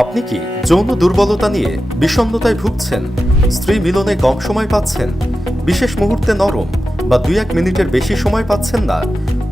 আপনি কি যৌন দুর্বলতা নিয়ে বিষণ্ণতায় ভুগছেন? স্ত্রী মিলনে কম সময় পাচ্ছেন? বিশেষ মুহূর্তে নরম বা দুই এক মিনিটের বেশি সময় পাচ্ছেন না?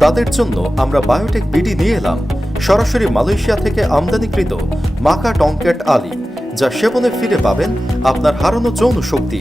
তাদের জন্য আমরা বায়োটেক বিডি নিয়ে এলাম। সরাসরি মালয়েশিয়া থেকে আমদানিকৃত মাকা টংকেট আলি, যা সেবনে ফিরে পাবেন আপনার হারানো যৌন শক্তি।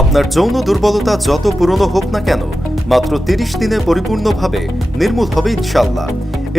আপনার যৌন দুর্বলতা যত পুরনো হোক না কেন, মাত্র তিরিশ দিনে পরিপূর্ণভাবে নির্মূল হবে ইনশাল্লাহ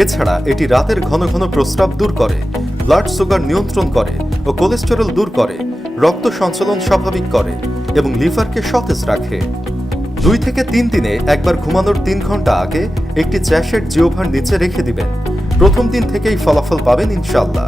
এছাড়া এটি রাতের ঘন ঘন প্রস্রাব দূর করে। ব্লাড সুগার নিয়ন্ত্রণ করে ও কোলেস্টেরল দূর করে, রক্ত সঞ্চালন স্বাভাবিক করে এবং লিভারকে সতেজ রাখে। দুই থেকে তিন দিনে একবার ঘুমানোর তিন ঘণ্টা আগে একটি চ্যাশেট জিওভার নিচে রেখে দিবেন। প্রথম দিন থেকেই ফলাফল পাবেন ইনশাল্লাহ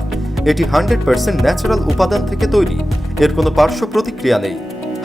এটি হান্ড্রেড পার্সেন্ট ন্যাচারাল উপাদান থেকে তৈরি। এর কোনো পার্শ্ব প্রতিক্রিয়া নেই।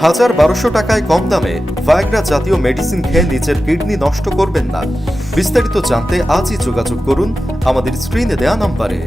হাজার বারোশো টাকায় কম দামে ভায়াগ্রা জাতীয় মেডিসিন খেয়ে নিজের কিডনি নষ্ট করবেন না। বিস্তারিত জানতে আজই যোগাযোগ করুন আমাদের স্ক্রিনে দেয়া নাম্বারে।